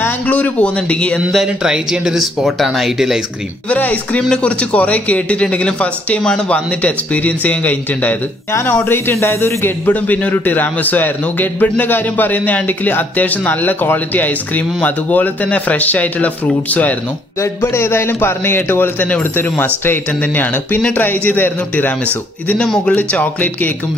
ബാംഗ്ലൂർ പോകുന്നുണ്ടെങ്കിൽ എന്തായാലും ട്രൈ ചെയ്യേണ്ട ഒരു സ്പോട്ടാണ് ഐഡിയൽ ഐസ്ക്രീം ഇവരെ ഐസ്ക്രീമിനെ കുറിച്ച് കുറെ കേട്ടിട്ടുണ്ടെങ്കിലും ഫസ്റ്റ് ടൈം ആണ് വന്നിട്ട് എക്സ്പീരിയൻസ് ചെയ്യാൻ കഴിഞ്ഞിട്ടുണ്ടായത്. ഞാൻ ഓർഡർ ചെയ്തിട്ടുണ്ടായത് ഒരു ഗഡ്ബിഡും പിന്നെ ഒരു ടിറാമസും ആയിരുന്നു. ഗഡ്ബിഡിന്റെ കാര്യം പറയുന്നതാണെങ്കിൽ അത്യാവശ്യം നല്ല ക്വാളിറ്റി ഐസ്ക്രീമും അതുപോലെ തന്നെ ഫ്രഷ് ആയിട്ടുള്ള ഫ്രൂട്ട്സും ആയിരുന്നു. ഗഡ്ബഡ് ഏതായാലും പറഞ്ഞു കേട്ട പോലെ തന്നെ ഇവിടുത്തെ ഒരു മസ്റ്റ് ഐറ്റം തന്നെയാണ്. പിന്നെ ട്രൈ ചെയ്തായിരുന്നു ടിറാമിസു ഇതിന്റെ മുകളിൽ ചോക്ലേറ്റ് കേക്കും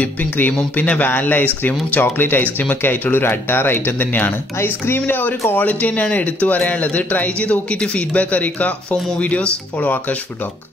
വിപ്പിംഗ് ക്രീമും പിന്നെ വാനില ഐസ്ക്രീമും ചോക്ലേറ്റ് ഐസ്ക്രീമൊക്കെ ആയിട്ടുള്ള ഒരു അഡാർ ഐറ്റം തന്നെയാണ്. ഐസ്ക്രീമിന്റെ ആ ഒരു ക്വാളിറ്റി തന്നെയാണ് എടുത്തു പറയാനുള്ളത്. ട്രൈ ചെയ്ത് നോക്കിയിട്ട് ഫീഡ്ബാക്ക് അറിയിക്കുക. For more videos follow Akash food doc